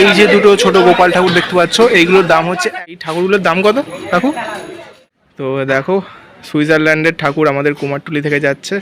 এই যে দুটো ছোট গোপাল ঠাকুর দেখতে পাচ্ছ, এইগুলোর দাম হচ্ছে, এই ঠাকুরগুলোর দাম কত? কাকু? তো দেখো, সুইজারল্যান্ডের ঠাকুর আমাদের কুমারটুলি থেকে যাচ্ছে।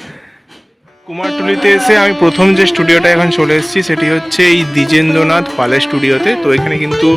কুমারটুলিতে এসে আমি প্রথম যে স্টুডিওটা এখন চলে এসেছি, সেটি হচ্ছে এই দ্বিজেন্দ্রনাথ পালের স্টুডিওতে তো এখানে কিন্তু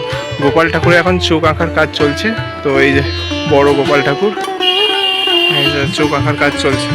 গোপাল ঠাকুরের এখন চোখ আঁকার কাজ চলছে। তো এই যে বড় গোপাল ঠাকুর চোখ আঁকার কাজ চলছে।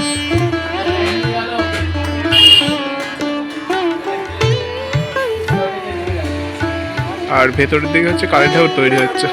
আর ভেতরের দিকে হচ্ছে কালী ঠাকুর তৈরি হচ্ছে।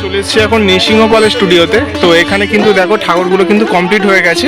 চলে এসেছি এখন নৃসিংহপালের স্টুডিওতে তো। এখানে কিন্তু দেখো ঠাকুরগুলো কিন্তু কমপ্লিট হয়ে গেছে।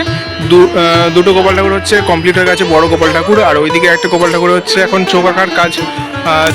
দুটো গোপাল ঠাকুর হচ্ছে কমপ্লিট হয়ে গেছে, বড় গোপাল ঠাকুর, আর ওইদিকে একটা গোপাল ঠাকুর হচ্ছে এখন চোখ আঁকার কাজ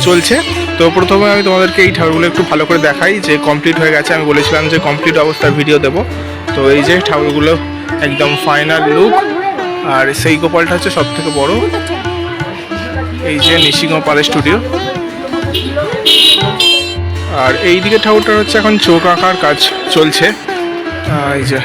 চলছে। তো প্রথমে আমি তোমাদেরকে এই ঠাকুরগুলো একটু ভালো করে দেখাই, যে কমপ্লিট হয়ে গেছে। আমি বলেছিলাম যে কমপ্লিট অবস্থার ভিডিও দেবো। তো এই যে ঠাকুরগুলো একদম ফাইনাল লুক আর সেই গোপালটা হচ্ছে সব থেকে বড়। এই যে নিশিগোপালের স্টুডিও আর এই দিকে ঠাকুরটা হচ্ছে এখন চোখ আঁকার কাজ চলছে। এই যে,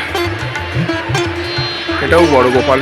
এটাও বড় গোপাল।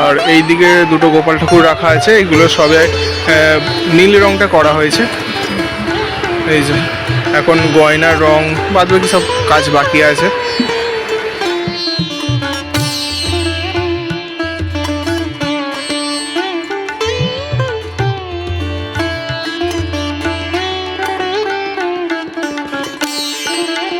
আর এই দিকে দুটো গোপাল ঠাকুর রাখা আছে, এগুলো সবে নীল রংটা করা হয়েছে। এই যে, এখন গয়নার রং বাদ বাকি সব কাজ বাকি আছে।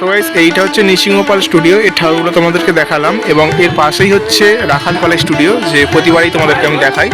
সো এইটা হচ্ছে নৃসিংহপাল স্টুডিও এই ঠাকুরগুলো তোমাদেরকে দেখালাম এবং এর পাশেই হচ্ছে রাখালপালের স্টুডিও যে প্রতিবারই তোমাদেরকে আমি দেখাই।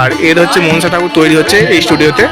আর এর হচ্ছে মনসা ঠাকুর তৈরি হচ্ছে এই স্টুডিওতে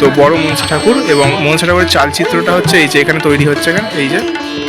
তো। বড় মনসা ঠাকুর এবং মনসা ঠাকুরের চালচিত্রটা হচ্ছে এই যে এখানে তৈরি হচ্ছে এখানে, এই যে।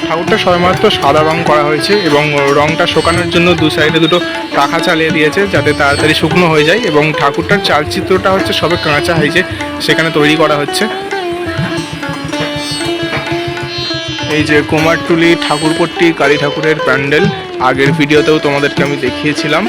ঠাকুরটা সবেমাত্র সাদা রং করা হয়েছে এবং রংটা শোকানোর জন্য দু সাইডে দুটো পাখা চালিয়ে দিয়েছে যাতে তাড়াতাড়ি শুকনো হয়ে যায় এবং ঠাকুরটার চালচিত্রটা হচ্ছে সবে কাঁচা হয়েছে, সেখানে তৈরি করা হচ্ছে। এই যে কুমারটুলি ঠাকুরপট্টি, কালী ঠাকুরের প্যান্ডেল, আগের ভিডিওতেও তোমাদেরকে আমি দেখিয়েছিলাম।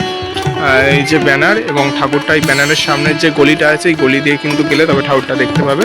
এই যে ব্যানার এবং ঠাকুরটাই ব্যানারের সামনের যে গলিটা আছে, এই গলি দিয়ে কিন্তু গেলে তবে ঠাকুরটা দেখতে পাবে।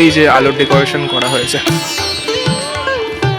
এই যে আলোর ডেকোরেশন করা হয়েছে।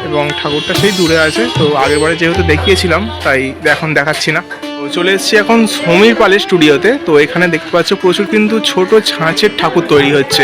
এবং ঠাকুরটা সেই দূরে আছে, তো আগেরবারে যেহেতু দেখিয়েছিলাম, তাই এখন দেখাচ্ছি না। চলে এসেছি এখন সমীর পালের স্টুডিওতে। তো এখানে দেখতে পাচ্ছ প্রচুর কিন্তু ছোট ছাঁচের ঠাকুর তৈরি হচ্ছে।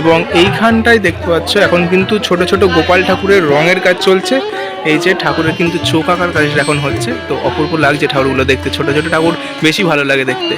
এবং এইখানটায় দেখতে পাচ্ছ এখন কিন্তু ছোট ছোট গোপাল ঠাকুরের রঙের কাজ চলছে। এই যে ঠাকুরের কিন্তু চোখ আঁকার কাজ এখন হচ্ছে। তো অপূর্ব লাগছে ঠাকুরগুলো দেখতে। ছোট ছোট ঠাকুর বেশি ভালো লাগে দেখতে।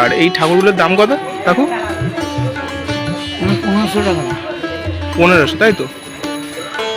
আর এই ঠাকুরগুলোর দাম কত কাকু? পনেরোশো টাকা। পনেরোশো তাই তো?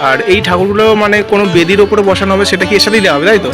আর এই ঠাকুরগুলো মানে কোনো বেদির ওপরে বসানো হবে সেটা কি এর সাথেই দেওয়া হবে তাই তো?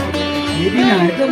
যদি না এটা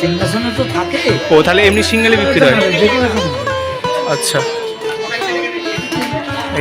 সিংহাসনে তো থাকে। ও তাহলে এমনি সিঙ্গেলে বিক্রি হয়। আচ্ছা।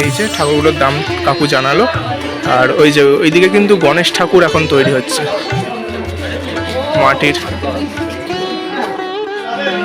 এই যে ঠাকুরগুলোর দাম কাকু জানালো। আর ওই যে ওইদিকে কিন্তু গণেশ ঠাকুর এখন তৈরি হচ্ছে। মাটির।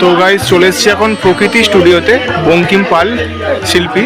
তো গাইজ চলে এসেছি এখন প্রকৃতি স্টুডিওতে বঙ্কিম পাল শিল্পী।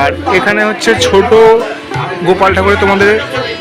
আর এখানে হচ্ছে ছোট গোপাল ঠাকুরের তোমাদের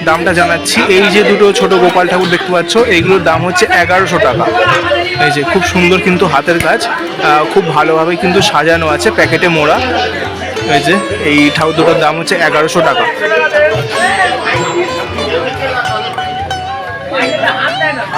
দামটা জানাচ্ছি। এই যে দুটো ছোট গোপাল ঠাকুর দেখতে পাচ্ছ, এইগুলোর দাম হচ্ছে এগারোশো টাকা। এই যে খুব সুন্দর কিন্তু হাতের কাজ খুব ভালোভাবে কিন্তু সাজানো আছে প্যাকেটে মোড়া। এই যে, এই ঠাকুর দুটোর দাম হচ্ছে এগারোশো টাকা।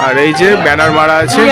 আর এই যে ব্যানার মারা আছে,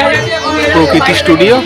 প্রকৃতি স্টুডিও,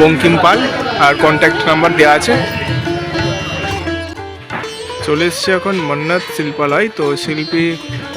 বঙ্কিম পাল, আর কন্ট্যাক্ট নাম্বার দেওয়া আছে। চলে এসছে এখন মন্নাথ শিল্পালয়। তো শিল্পী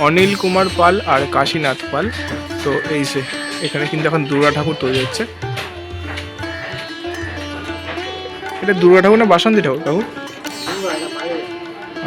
অনিল কুমার পাল আর কাশীনাথ পাল। তো এই যে, এখানে কিন্তু এখন দুর্গা ঠাকুর তৈরি হচ্ছে। এটা দুর্গা ঠাকুর না বাসন্তী ঠাকুর ঠাকুর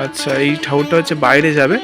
আচ্ছা এই ঠাকুরটা হচ্ছে বাইরে যাবে।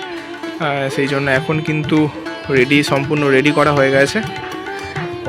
সেই জন্য এখন কিন্তু রেডি সম্পূর্ণ রেডি করা হয়ে গেছে।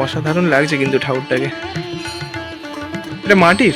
অসাধারণ লাগছে কিন্তু ঠাকুরটাকে। এটা মাটির?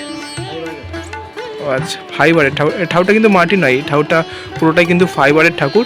আচ্ছা ফাইবারের ঠাকুর ঠাকুরটা কিন্তু মাটি নয়, এই ঠাকুরটা পুরোটাই কিন্তু ফাইবারের ঠাকুর।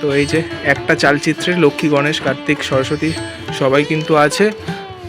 তো এই যে একটা চালচিত্রে লক্ষ্মী, গণেশ, কার্তিক, সরস্বতী সবাই কিন্তু আছে।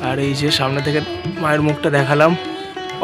আর এই যে সামনে থেকে মায়ের মুখটা দেখালাম,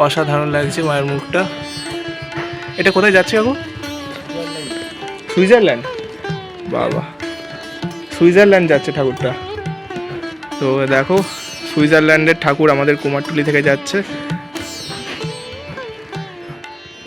অসাধারণ লাগছে মায়ের মুখটা। এটা কোথায় যাচ্ছে কাকু সুইজারল্যান্ড। বাবা, সুইজারল্যান্ড যাচ্ছে ঠাকুরটা। তো দেখো, সুইজারল্যান্ডের ঠাকুর আমাদের কুমারটুলি থেকে যাচ্ছে।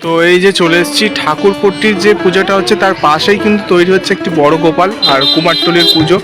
তো এই যে চলে এসেছি, ঠাকুরপট্টির যে পূজাটা হচ্ছে তার পাশেই কিন্তু তৈরি হচ্ছে একটি বড় গোপাল আর কুমারটুলির পুজো।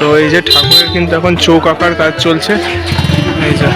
তো এই যে ঠাকুরের কিন্তু এখন চোখ আঁকার কাজ চলছে। এই যে।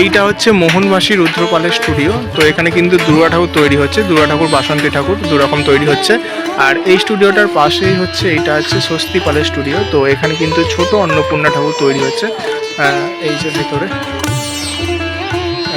এইটা হচ্ছে মোহনবাসী রুদ্রপালের স্টুডিও তো এখানে কিন্তু দুর্গা ঠাকুর তৈরি হচ্ছে, দুর্গা ঠাকুর, বাসন্তী ঠাকুর দু রকম তৈরি হচ্ছে। আর এই স্টুডিওটার পাশেই হচ্ছে, এইটা হচ্ছে স্বস্তি পালের স্টুডিও তো এখানে কিন্তু ছোট অন্নপূর্ণা ঠাকুর তৈরি হচ্ছে। এই যে ভেতরে।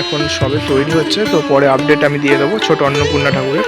এখন সবে তৈরি হচ্ছে, তো পরে আপডেট আমি দিয়ে দেবো ছোট অন্নপূর্ণা ঠাকুরের।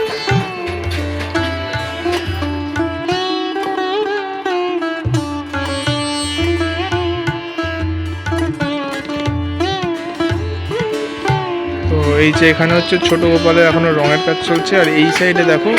এই যে এখানে হচ্ছে ছোট গোপালের এখনও রঙের কাজ চলছে, আর এই সাইডে দেখো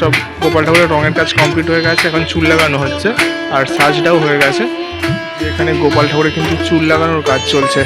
সব গোপাল ঠাকুরের রঙের কাজ কমপ্লিট হয়ে গেছে, এখন চুল লাগানো হচ্ছে, আর সাজটাও হয়ে গেছে। এখানে গোপাল ঠাকুরের কিন্তু চুল লাগানোর কাজ চলছে,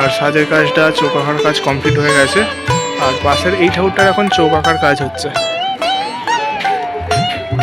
আর সাজের কাজটা আঁকার কাজ কমপ্লিট হয়ে গেছে, আর পাশের এই ঠাকুরটার এখন আঁকার কাজ হচ্ছে।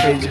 এই যে,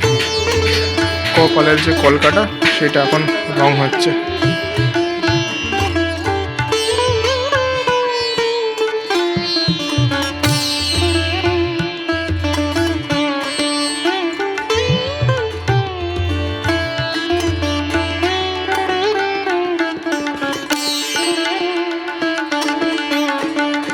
কপালের যে কলকাটা, সেটা এখন রং হচ্ছে।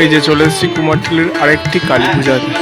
এই যে চলে এসেছি কুমারটুলির আরেকটি কালী পূজাতে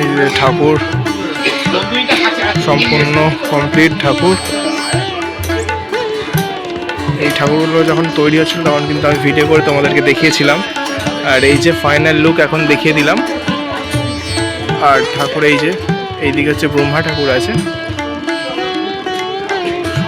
এই যে ঠাকুর, সম্পূর্ণ কমপ্লিট ঠাকুর। এই ঠাকুরগুলো যখন তৈরি হচ্ছিল, তখন কিন্তু আমি ভিডিও করে তোমাদেরকে দেখিয়েছিলাম। আর এই যে ফাইনাল লুক এখন দেখিয়ে দিলাম। আর ঠাকুর এই যে, এইদিকে হচ্ছে ব্রহ্মা ঠাকুর আছে।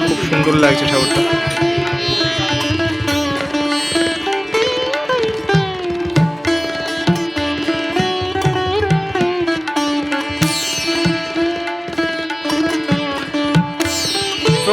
খুব সুন্দর লাগছে ঠাকুরটা।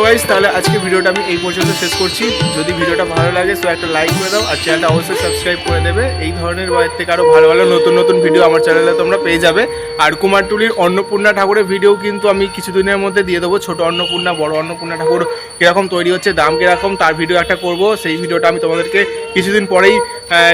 গাইজ তাহলে আজকে ভিডিওটা আমি এই পর্যন্ত শেষ করছি। যদি ভিডিওটা ভালো লাগে সো একটা লাইক করে দাও, আর চ্যানেলটা অবশ্যই সাবস্ক্রাইব করে দেবে। এই ধরনের বাইরের থেকে আরও ভালো ভালো নতুন নতুন ভিডিও আমার চ্যানেলে তোমরা পেয়ে যাবে। আর কুমারটুলির অন্নপূর্ণা ঠাকুরের ভিডিও কিন্তু আমি কিছুদিনের মধ্যে দিয়ে দেবো। ছোটো অন্নপূর্ণা, বড় অন্নপূর্ণা ঠাকুর কীরকম তৈরি হচ্ছে, দাম কীরকম, তার ভিডিও একটা করব। সেই ভিডিওটা আমি তোমাদেরকে কিছুদিন পরেই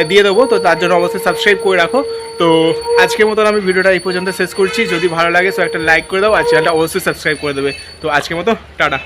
দিয়ে দেবো। তো তার জন্য অবশ্যই সাবস্ক্রাইব করে রাখো। তো আজকের মতন আমি ভিডিওটা এই পর্যন্ত শেষ করছি। যদি ভালো লাগে সো একটা লাইক করে দাও, আর চ্যানেলটা অবশ্যই সাবস্ক্রাইব করে দেবে। তো আজকের মতো, টাটা।